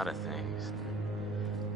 lot of things.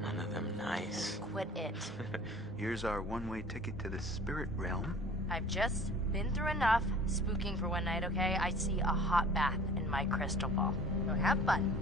None of them nice. Quit it. Here's our one-way ticket to the spirit realm. I've just been through enough spooking for one night, okay? I see a hot bath in my crystal ball. So have fun.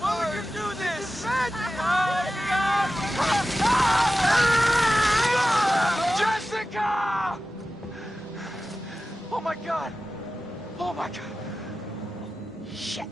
Oh, we can do this! Jessica! Oh my god! Oh my god! Shit.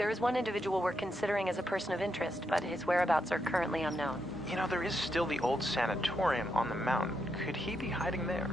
There is one individual we're considering as a person of interest, but his whereabouts are currently unknown. You know, there is still the old sanatorium on the mountain. Could he be hiding there?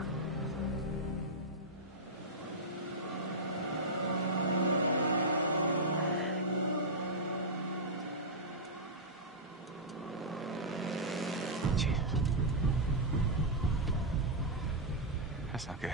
That's not good.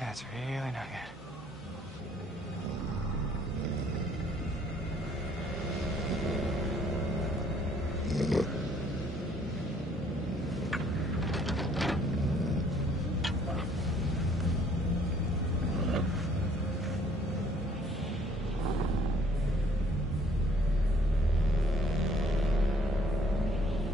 That's really not good.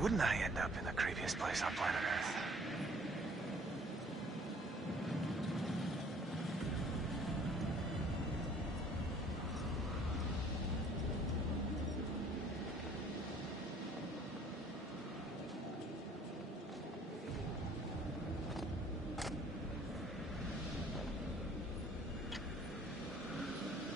Wouldn't I end up in the creepiest place on planet Earth?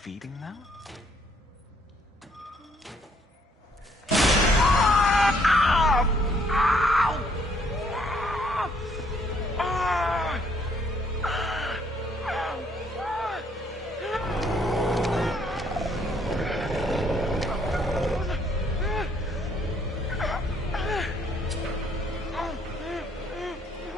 Feeding them?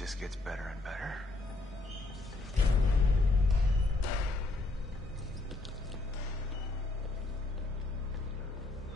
Just gets better and better.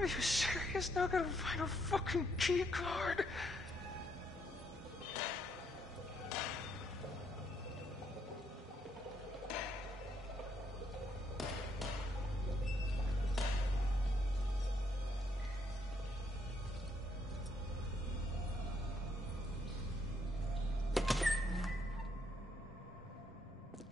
Are you serious? Not gonna find a fucking key card?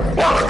Yeah.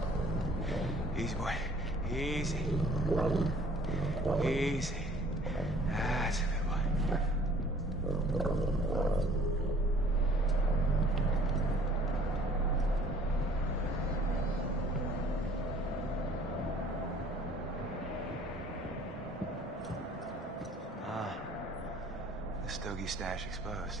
Stogie stash exposed.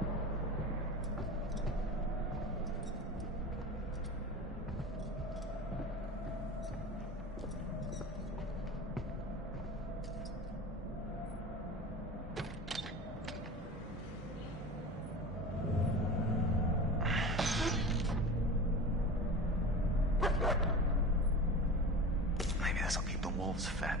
Wolves fat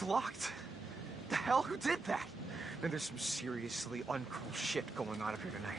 it's locked. The hell? Who did that? Man, there's some seriously uncool shit going on up here tonight.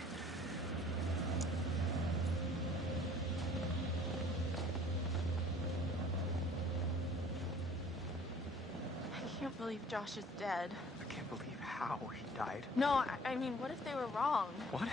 I can't believe Josh is dead. I can't believe how he died. No, I, I mean, what if they were wrong? What?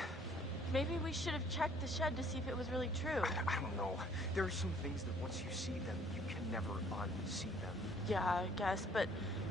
Maybe we should have checked the shed to see if it was really true. I, I don't know. There are some things that once you see them, you can never unsee them. Yeah, I guess, but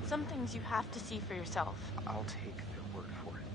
some things you have to see for yourself. I'll take their word for it.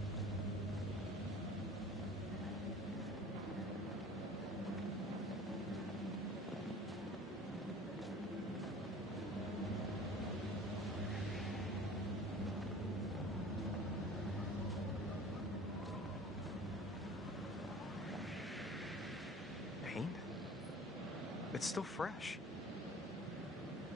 it's still fresh.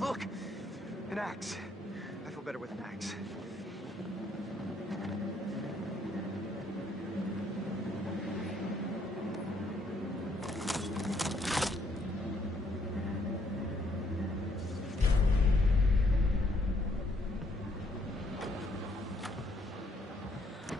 Look! An axe. I feel better with an axe.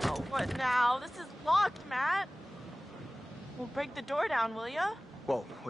Oh, what now? This is locked, Matt. Well, break the door down, will ya?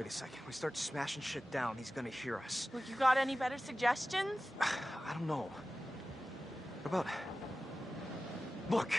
Wait a second. We start smashing shit down, he's gonna hear us. Well, you got any better suggestions? I don't know. What about. Look!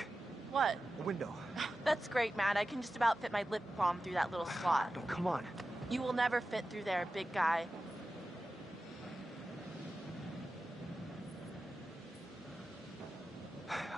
What? A window. That's great, Matt. I can just about fit my lip balm through that little slot. No, come on. You will never fit through there, big guy.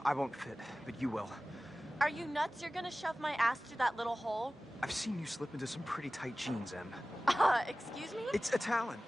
I won't fit, but you will. Are you nuts? You're gonna shove my ass through that little hole? I've seen you slip into some pretty tight jeans, Em. Uh, excuse me? It's a talent.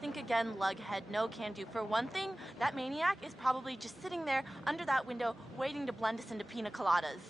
Think again, lughead. No can do. For one thing, that maniac is probably just sitting there under that window waiting to blend us into pina coladas.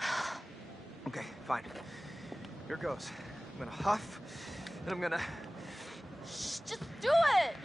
Okay, fine. Here goes. I'm gonna huff, and I'm gonna. Shh, just do it!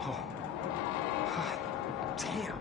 Oh. Damn.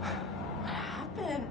What happened?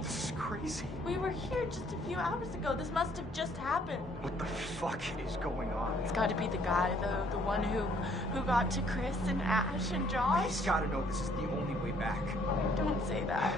This is crazy. We were here just a few hours ago. This must have just happened. What the fuck is going on? It's got to be the guy, though. The one who who got to Chris and Ash and Josh. He's gotta know this is the only way back. Don't say that.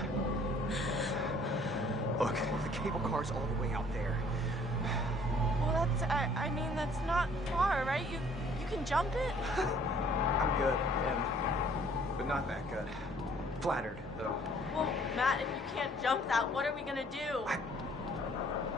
Look, the cable car's all the way out there. Well, that's I, I mean that's not far, right? You you can jump it. I'm good, and but not that good. Flattered, though. Well, Matt, if you can't jump that, what are we gonna do? I,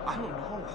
I don't know.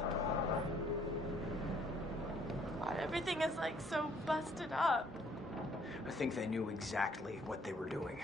God, everything is like so busted up. I think they knew exactly what they were doing.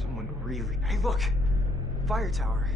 Someone really. Hey, look! Fire tower.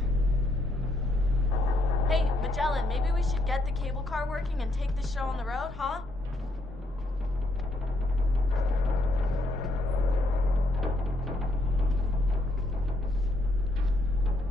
Magellan, maybe we should get the cable car working and take the show on the road, huh?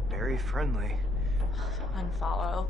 Very friendly. Unfollow.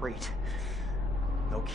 Great.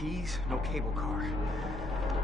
No keys, no cable car.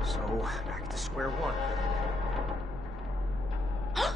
So, back to square one.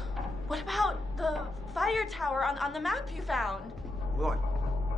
What about the fire tower on, on the map you found? Well,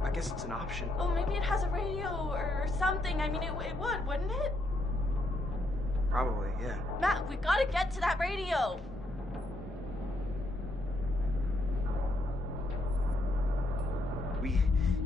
I, I guess it's an option. Oh, maybe it has a radio or something. I mean, it, it would, wouldn't it? Probably, yeah. Matt, we gotta get to that radio. We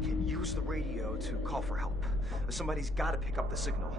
can use the radio to call for help. Somebody's got to pick up the signal.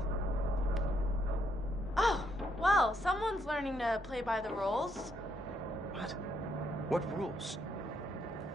Oh, well, someone's learning to play by the rules. What? What rules?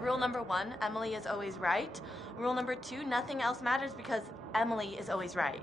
Rule number one Emily is always right. Rule number two nothing else matters because Emily is always right.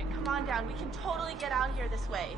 Come on down. We can totally get out here this way.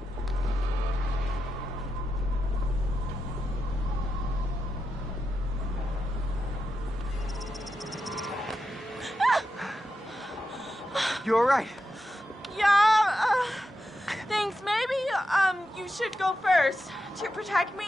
You alright? Yeah, uh, thanks. Maybe um you should go first to protect me.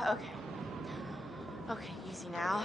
Okay. Okay, easy now.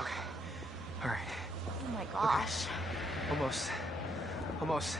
Okay. Alright. Oh my gosh. Almost. Almost.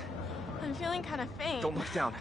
I'm feeling kind of faint. Don't look down.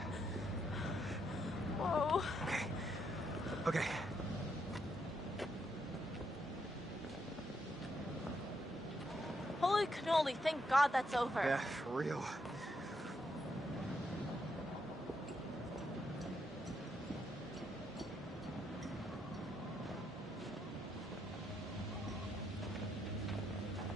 Whoa. Okay. Okay. Holy thank God that's over. Yeah, for real.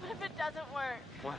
What if it doesn't work? What?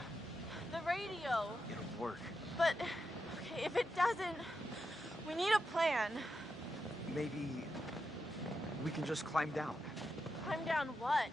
The radio. It'll work. But, okay, if it doesn't, we need a plan. Maybe we can just climb down Climb down what?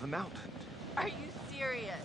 the mountain. Are you serious?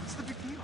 What's the big deal?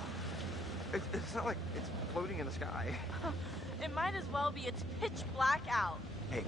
It, it's not like it's floating in the sky. It might as well be. It's pitch black out. Hey,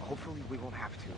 hopefully we won't have to.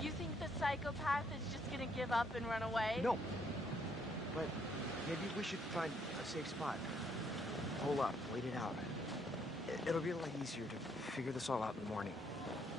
You think the psychopath is just gonna give up and run away? No. But maybe we should find a safe spot. Hole up, wait it out. It'll be a lot easier to figure this all out in the morning.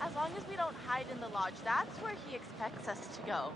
As long as we don't hide in the lodge, that's where he expects us to go.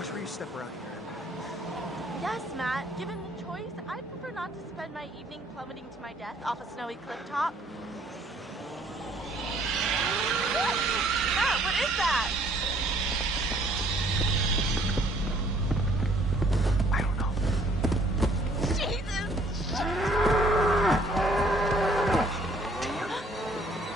Watch where you step around here. Yes, Matt. Given the choice, I'd prefer not to spend my evening plummeting to my death off a snowy cliff top.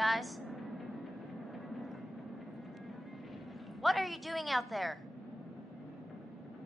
guys. What are you doing out there?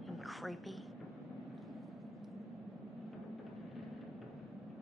You creepy.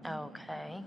Okay.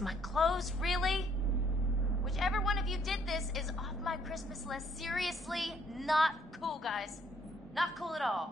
My clothes, really? Whichever one of you did this is off my Christmas list. Seriously, not cool, guys. Not cool at all.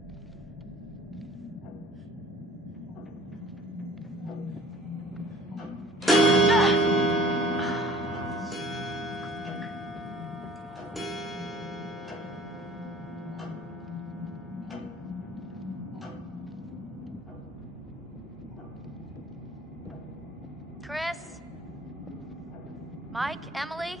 Mike? Emily?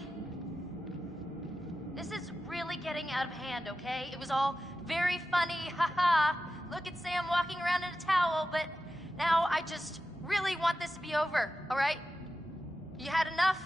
This is really getting out of hand, okay? It was all very funny, haha. Look at Sam walking around in a towel, but now I just really want this to be over, alright? You had enough?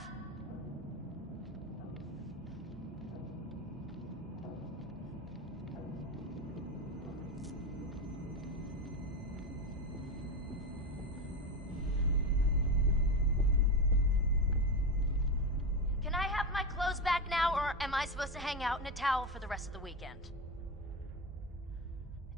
Can I have my clothes back now, or am I supposed to hang out in a towel for the rest of the weekend?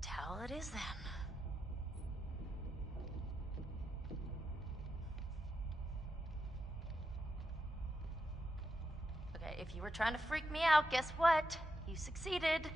Towel it is then. Okay, if you were trying to freak me out, guess what? You succeeded.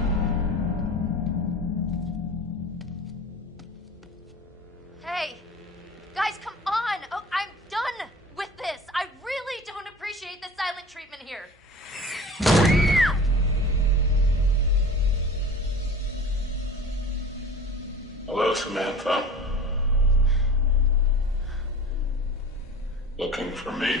Looking for me?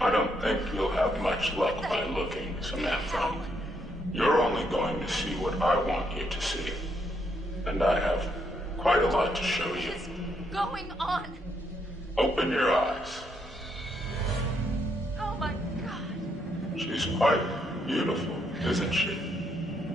I don't think you'll have much luck by looking, Samantha. You're only going to see what I want you to see. And I have quite a lot to show you. What's going on? Open your eyes. Oh my god. She's quite beautiful, isn't she?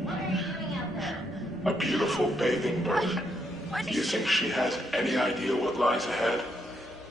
What are you doing out there? A beautiful bathing bird. What Do you is think she has any idea what lies ahead?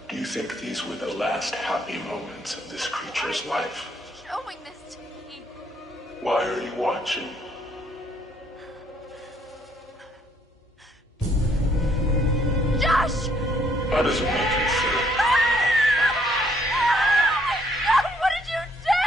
Do you think these were the last happy moments of this creature's life? showing this to me? Why are you watching? Josh! How does it make you feel? Ah! Ah! What did you do?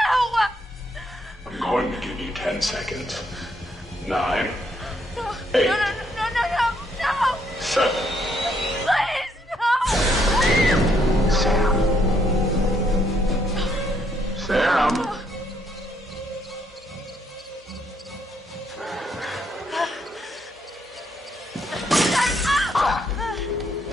I'm going to give you ten seconds. Nine, No, Eight. no, no, no, no, no, no! seven,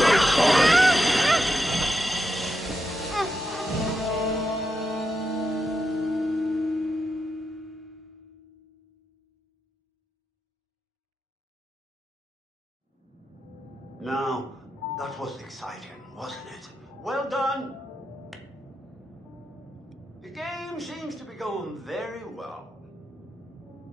so sorry.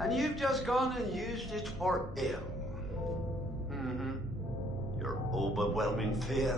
And you've just gone and used it for ill. Mm-hmm. Your overwhelming fear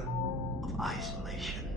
of isolation.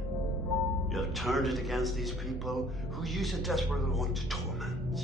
You have turned it against these people who use it desperately on to torment.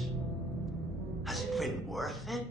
Has it been worth it?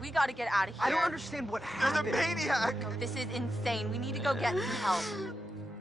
We gotta get out of here. I don't understand what happened. There's a maniac! This is insane. We need to go get some help.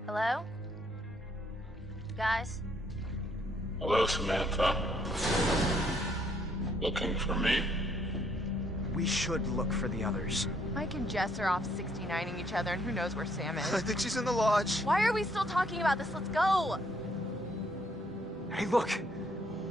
Hello? Guys? Hello, Samantha. Looking for me? We should look for the others. Mike and Jess are off 69ing each other, and who knows where Sam is. I think she's in the lodge. Why are we still talking about this? Let's go! Hey, look!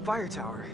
Fire tower.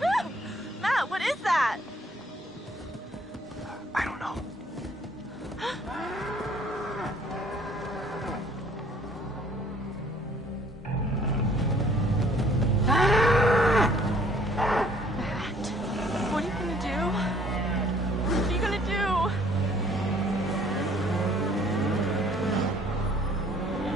Matt, what is that? I don't know.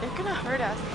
They're gonna hurt us.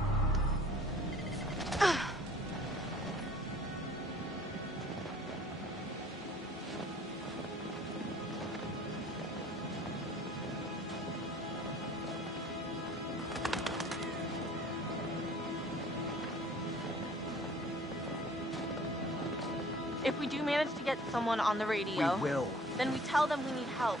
Manage to get someone on the radio. We will. then we tell them we need help.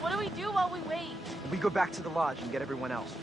What do we do while we wait? We go back to the lodge and get everyone else.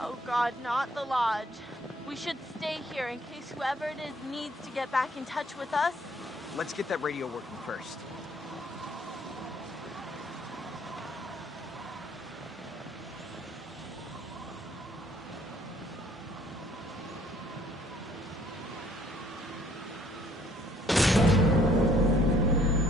Oh god, not the lodge. We should stay here in case whoever it is needs to get back in touch with us. Let's get that radio working first.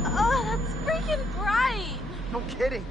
Oh, that's freaking bright! No kidding.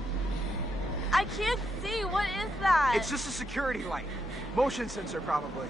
I can't see. What is that? It's just a security light. Motion sensor, probably.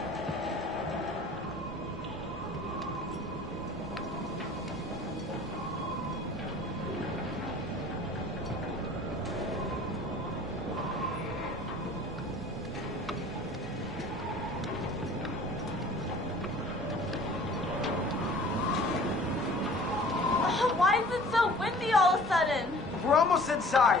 Almost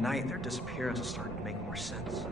Tonight, their disappearance is starting to make more sense.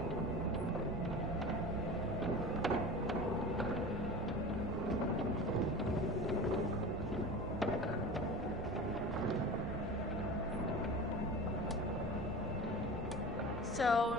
So,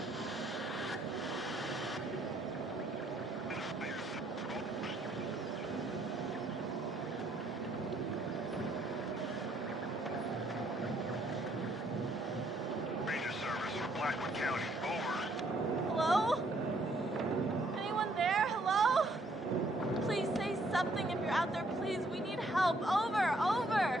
help. Over, over.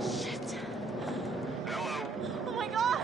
Shit. Hello. Oh my god.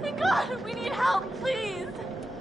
Thank God. We need help, please.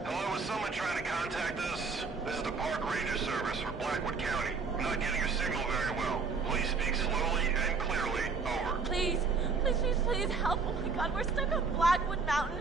Hello, is someone trying to contact us? This is the Park Ranger service for Blackwood County. I'm not getting your signal very well. Please speak slowly and clearly. Over. Please, please, please, please help. Oh my god, we're stuck on Blackwood Mountain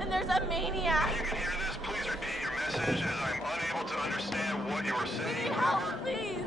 and there's a maniac. If you can hear this, please repeat your message as I'm unable to understand what you are saying. need help, Over. please.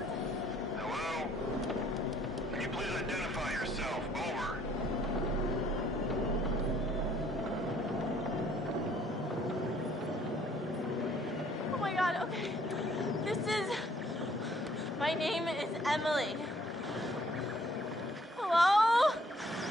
Hello? Can you please identify yourself? Over. Oh my god, okay. This is. My name is Emily. Hello?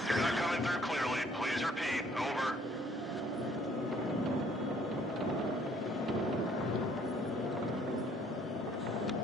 You're not coming through clearly. Please repeat. Over.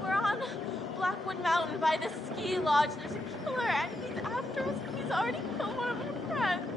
We're on Blackwood Mountain by the ski lodge. There's a killer and he's after us. He's already killed one of our friends.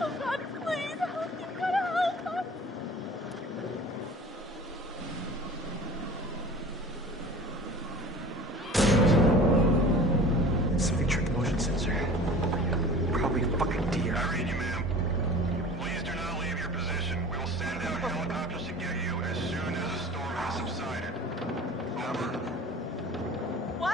Oh god,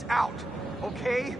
this out, okay?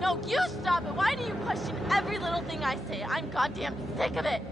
No, you stop it. Why do you question every little thing I say? I'm goddamn sick of it.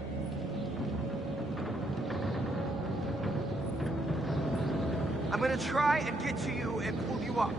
I'm gonna try and get to you and pull you up.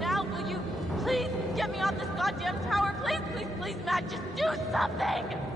Now, will you please get me off this goddamn tower? Please, please, please, Matt, just do something!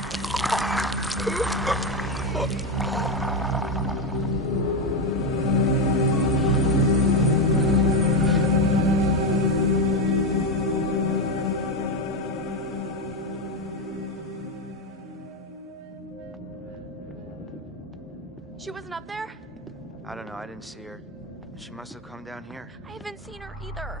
Must have come down here. I haven't seen her either.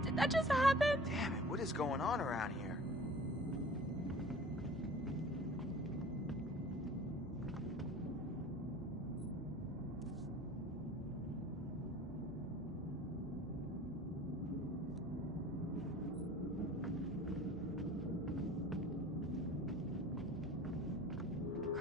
Did that just happen? Damn it, what is going on around here?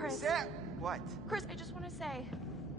Chris. Sam! What? Chris, I just want to say,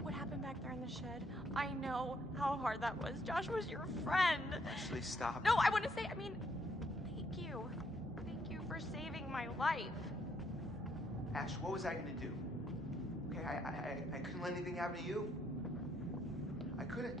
what happened back there in the shed? I know how hard that was. Josh was your friend. Ashley, stop. No, I want to say, I mean, thank you. Thank you for saving my life. Ash, what was I gonna do? Okay, I, I, I- I couldn't let anything happen to you. I couldn't.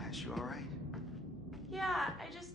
Ash, you alright? Yeah, I just.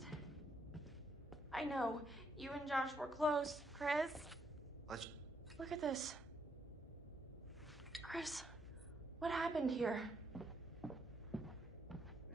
I know. Josh were close, Chris. Let's. Look at this. Chris, what happened here?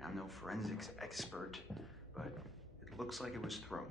I'm no forensics expert, but it looks like it was thrown.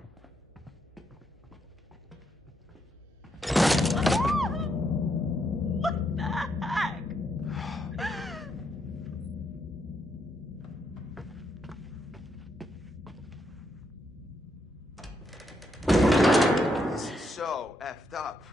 What the heck? effed up.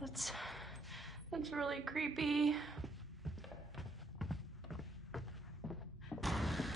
That's that's really creepy.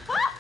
Ah!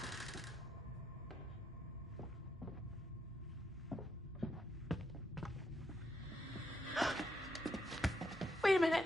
Wait a minute.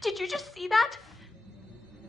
Did you just see that?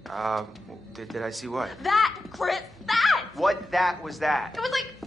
Um, did, did I see what? That, Chris, that! What that was that? It was like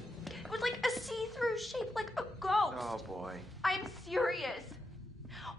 Oh boy. I'm serious.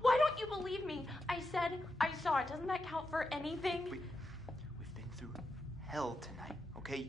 Why don't you believe me? I said I saw it. Doesn't that count for anything? We've been through hell tonight, okay?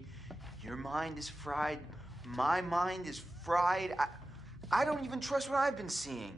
Your mind is fried. My mind is fried. I, I don't even trust what I've been seeing.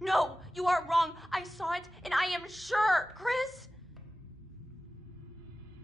No, you are wrong. I saw it, and I am sure, Chris.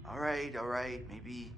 All right, all right. Maybe,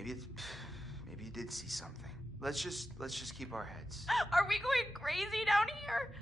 maybe it's, maybe you did see something. Let's just let's just keep our heads. Are we going crazy down here?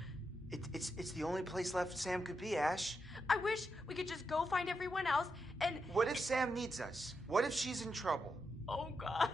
It, it's it's the only place left Sam could be, Ash. I wish we could just go find everyone else and. What if Sam needs us? What if she's in trouble? Oh God.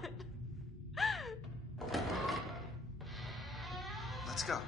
Let's go.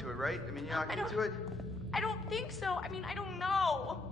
Into it, right? I mean, you knocked I don't- into it. I don't think so. I mean, I don't know.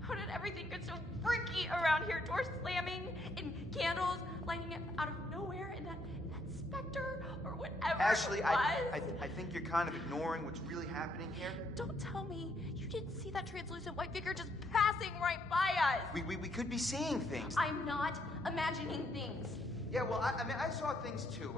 How did everything get so freaky around here? Door slamming and candles lighting up out of nowhere, and that that specter or whatever Ashley, it I. I, I think you're kind of ignoring what's really happening here. Don't tell me you didn't see that translucent white figure just passing right by us. We, we, we could be seeing things. I'm not imagining things. Yeah, well, I, I mean, I saw things too.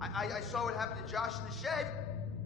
I, I, I saw what happened to Josh in the shed.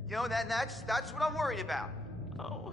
You know, that, that's, that's what I'm worried about. Oh,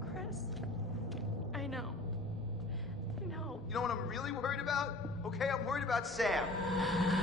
Chris, I know. I know. You know what I'm really worried about? Okay, I'm worried about Sam.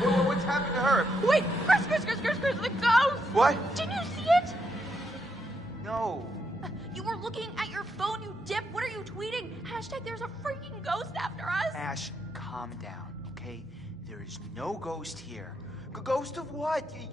What, what- what's happened to her? Wait, Chris, Chris, Chris, Chris, Chris, the ghost! What? Didn't you see it? No. Uh, you were looking at your phone, you dip. What are you tweeting? Hashtag there's a freaking ghost after us. Ash, calm down, okay? There is no ghost here. Ghost of what? You,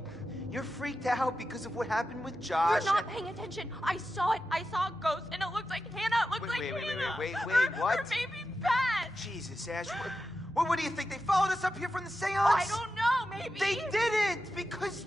you're freaked out because of what happened with Josh. You're not paying attention. I saw it. I saw a ghost, and it looked like Hannah. It looked Wait, like wait, wait, wait, Hannah. wait, wait, wait, what? Her baby pet. Jesus, Ash. What, what, what do you think? They followed us up here from the oh, seance? I don't know. Maybe They didn't because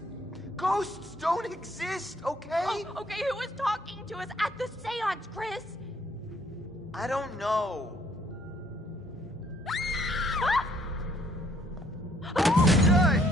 ghosts don't exist, okay? Oh, okay, who was talking to us at the seance, Chris? I don't know. Ah!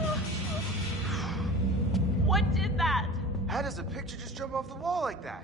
What did that? How does a picture just jump off the wall like that?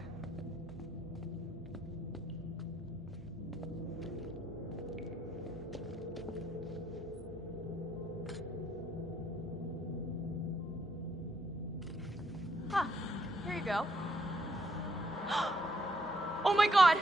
Huh. Here you go. Oh my god.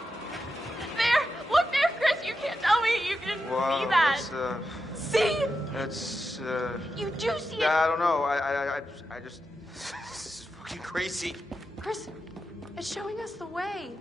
There! Look there, Chris! You can't tell me you can see that. That's, uh, See? that's, uh... You do see it. I don't know. I, I, I, I just... this is fucking crazy. Chris, it's showing us the way.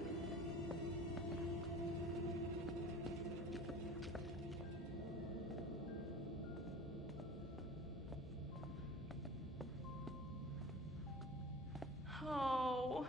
Oh.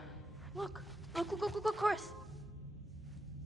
Look, look, look, look, look, look, Chris.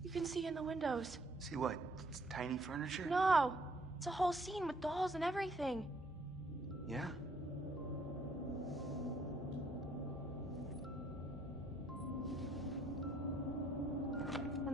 You can see in the windows. See what? It's tiny furniture? No, it's a whole scene with dolls and everything. Yeah.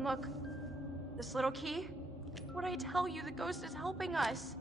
And look, this little key. What I tell you, the ghost is helping us.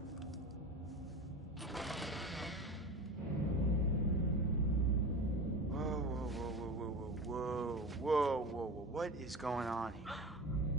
Whoa, whoa, whoa, whoa, whoa, whoa, whoa, whoa, whoa. What is going on here?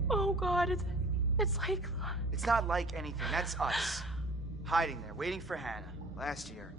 Oh God, it's it's like It's not like anything. That's us. Hiding there, waiting for Hannah. Last year.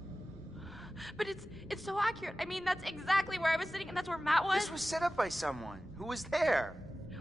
But it's it's so accurate. I mean, that's exactly where I was sitting, and that's where Matt was. This was set up by someone. Who was there?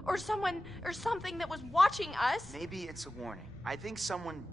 Or someone or something that was watching us. Maybe it's a warning. I think someone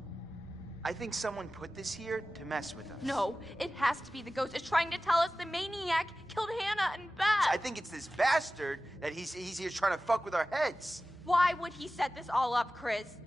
I think someone put this here to mess with us. No, it has to be the ghost. It's trying to tell us the maniac killed Hannah and Beth. I think it's this bastard that he's he's here trying to fuck with our heads. Why would he set this all up, Chris?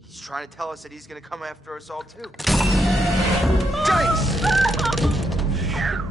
He's trying to tell us that he's gonna come after us all too. It's.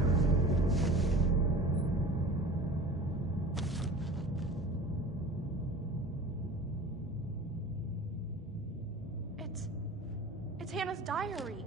diary.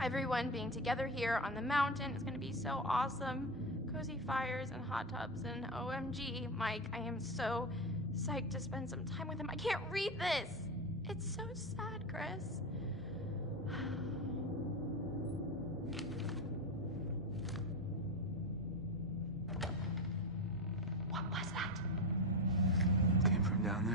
Everyone being together here on the mountain is going to be so awesome. Cozy fires and hot tubs and OMG, Mike, I am so psyched to spend some time with him. I can't read this. It's so sad, Chris.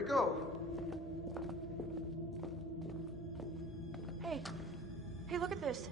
but, but where'd it go? Hey. Hey, look at this.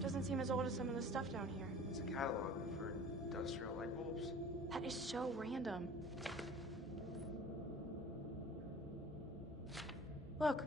Doesn't seem as old as some of the stuff down here. It's a catalog for industrial light bulbs. That is so random. Look.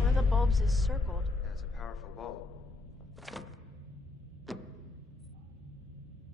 One of the bulbs is circled. Yeah, it's a powerful bulb.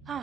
Huh.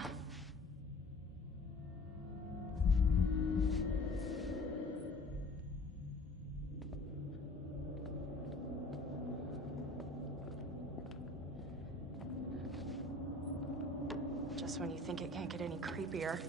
Just when you think it can't get any creepier.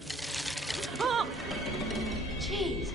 Oh! Jeez.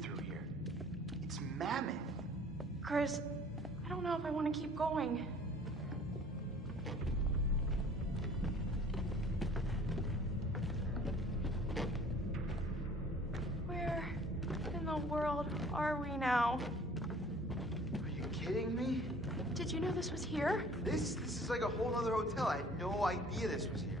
This was here? This this is like a whole other hotel. I had no idea this was here.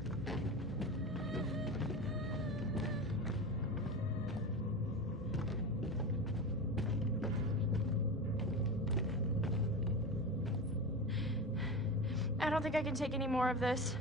I don't think I can take any more of this.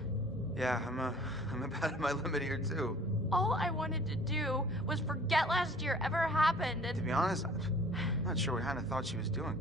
Yeah, I'm uh, I'm about at my limit here too. All I wanted to do was forget last year ever happened To be honest, I'm not sure what Hannah thought she was doing.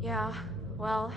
Yeah, well,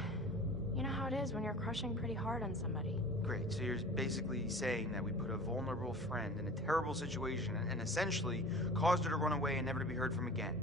you know how it is when you're crushing pretty hard on somebody. Great. So you're basically saying that we put a vulnerable friend in a terrible situation and, essentially caused her to run away and never to be heard from again.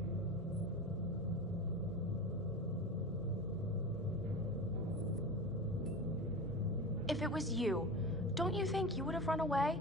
If it was you, don't you think you would have run away?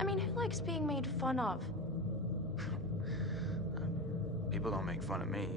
I mean, who likes being made fun of? People don't make fun of me.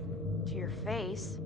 To your face.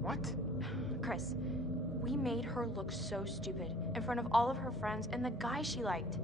What? Chris, we made her look so stupid in front of all of her friends and the guy she liked.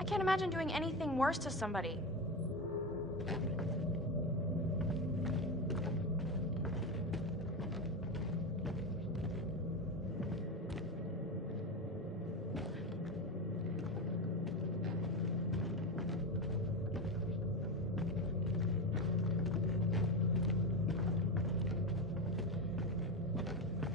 I can't imagine doing anything worse to somebody.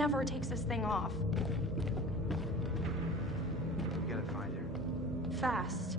Never takes this thing off. We gotta find her. fast.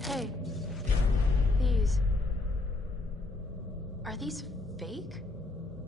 Hey, these. Are these fake?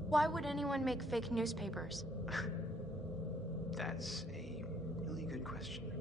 Why would anyone make fake newspapers? That's a really good question.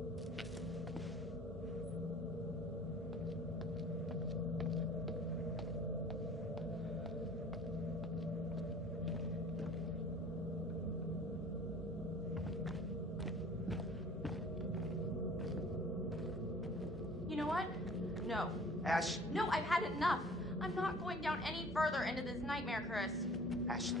No. Ash, No, I've had enough. I'm not going down any further into this nightmare, Chris. Ashley,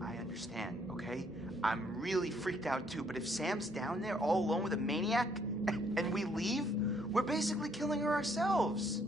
I understand, okay? I'm really freaked out too, but if Sam's down there all alone with a maniac and we leave, we're basically killing her ourselves.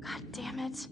God damn it.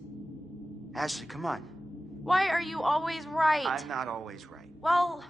Ashley, come on. Why are you always right? I'm not always right. Well,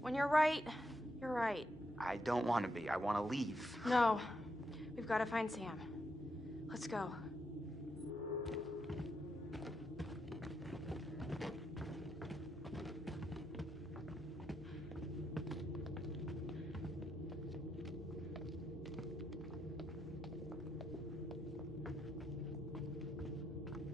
when you're right, you're right. I don't want to be. I want to leave. No. We've got to find Sam. Let's go.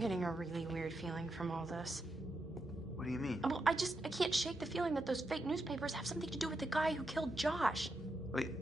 Getting a really weird feeling from all this. What do you mean? Well, I just I can't shake the feeling that those fake newspapers have something to do with the guy who killed Josh. Wait,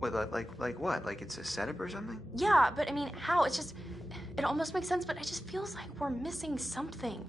wait, like, like, like what? Like it's a setup or something? Yeah, but I mean, how? It's just it almost makes sense, but it just feels like we're missing something.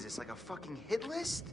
Is this? Like a fucking hit list?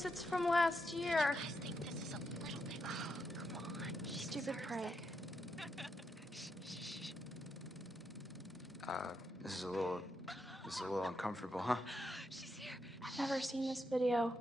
Chris, it's from last year. I think this is a little bit. Oh, come on. Stupid prank. Uh, this is a little, this is a little uncomfortable, huh? She's here. I've never seen this video.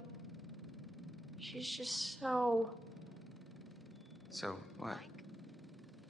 She's just so. So what?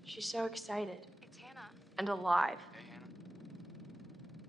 She's so excited. It's Hannah. And alive. Hey, Hannah.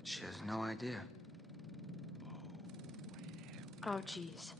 She has no idea. Oh, jeez.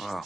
Wow.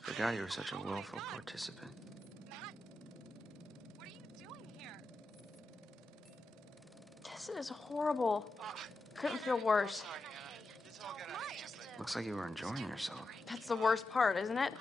Forgot you were such a willful participant. This is horrible. Couldn't feel worse. Looks like you were enjoying yourself. That's the worst part, isn't it?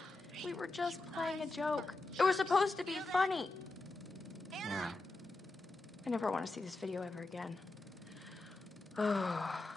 We were just playing a joke. It was supposed to be funny. Yeah. I never want to see this video ever again. Oh. Oh,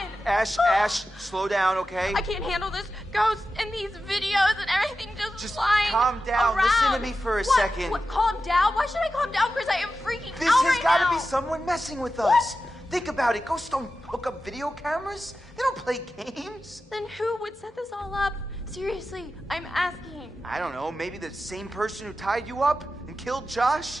slow down, okay? I can't handle this ghost and these videos and everything just, Just flying calm down. Around. Listen to me for a What? second. What? Calm down? Why should I calm down, Chris? I am freaking This out This has right got to be someone messing with us. Think about it. Ghosts don't hook up video cameras. They don't play games. Then who would set this all up? Seriously, I'm asking. I don't know. Maybe the same person who tied you up and killed Josh.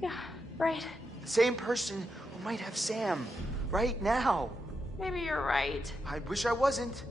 Yeah, right. The same person who might have Sam right now. Maybe you're right. I wish I wasn't.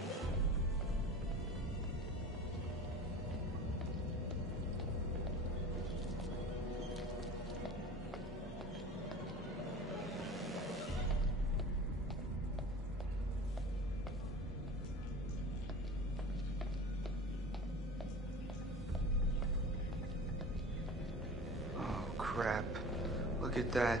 That.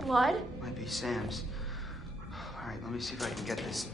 Blood? Might be Sam's. All right, let me see if I can get this.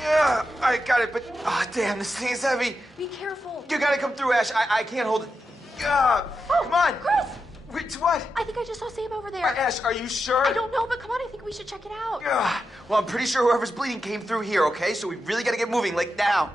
Yeah, I got it, but oh damn, this thing is heavy. Be careful. You gotta come through, Ash. I, I can't hold it. Yeah, come on. Chris! Wait, what? I think I just saw Sam over there. Uh, Ash, are you sure? I don't know, but come on, I think we should check it out. Yeah. Well, I'm pretty sure whoever's bleeding came through here. Okay, so we really gotta get moving, like now.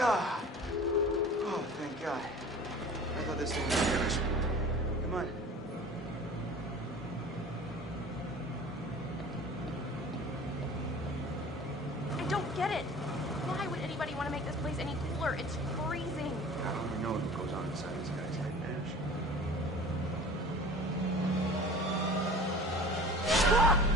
Ah. Oh, thank God. I thought this thing was finished. Come on. I don't get it. Why would anybody want to make this place any cooler? It's freezing. I don't even know what goes on inside this guy's head, Ash.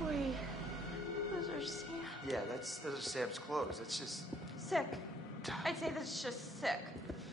Wait. Those are Sam. Yeah, that's those are Sam's clothes. That's just Sick. I'd say that's just sick.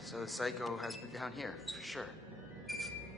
so the psycho has been down here for sure. Do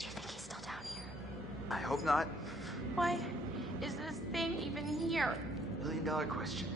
you think he's still down here? I hope not. Why is this thing even here? Million dollar question.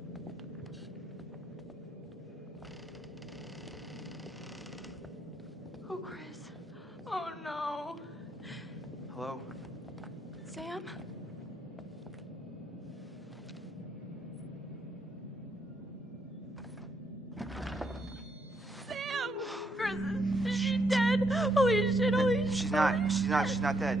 She's not. She's not. She's not dead.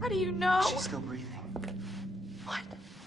How do you know? She's still breathing. What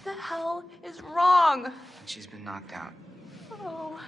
the hell is wrong? She's been knocked out. Oh,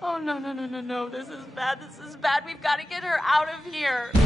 oh no, no, no, no, no. This is bad. This is bad. We've got to get her out of here.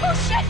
Oh, shit!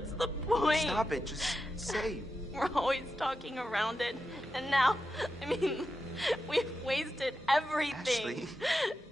What's the point? Stop it. Just say. We're always talking around it. And now, I mean, we've wasted everything. Ashley,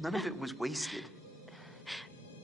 none of it was wasted.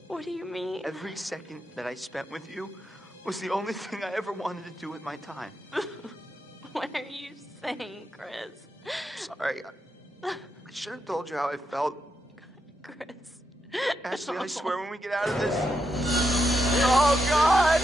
What do you mean? Every second that I spent with you was the only thing I ever wanted to do with my time. What are you saying, Chris? Sorry. I, I should have told you how I felt. Chris. Ashley, I swear when we get out of this. Oh, God!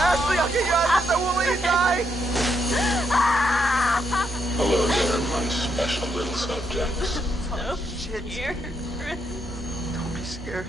Ashley, I'll get you out of this. I won't let you die! Hello there, my special little subjects. So Shit. scared, Chris. Don't be scared.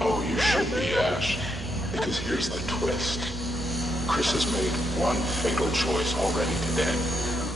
Oh, you should be, Ash. Because here's the twist. Chris has made one fatal choice already today.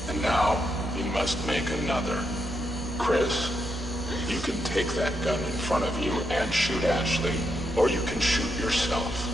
And now he must make another. Chris, you can take that gun in front of you and shoot Ashley, or you can shoot yourself.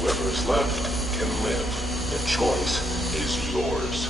Whoever is left can live. The choice is yours.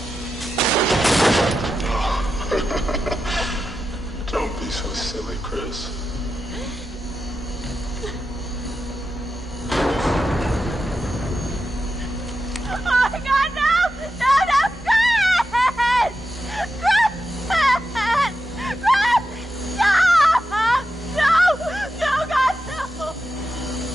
Don't be so silly, Chris.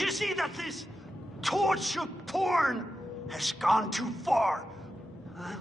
You see that this torture porn has gone too far? Huh?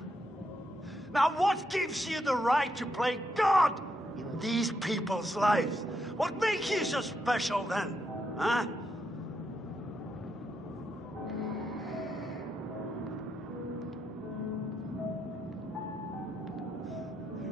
Now, what gives you the right to play God in these people's lives? What makes you so special then? Huh?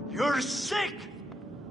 You're sick!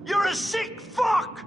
You're a sick fuck!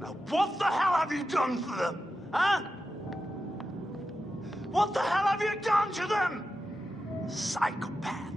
Now, what the hell have you done for them? Huh? What the hell have you done to them? Psychopath.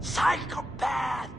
Psychopath!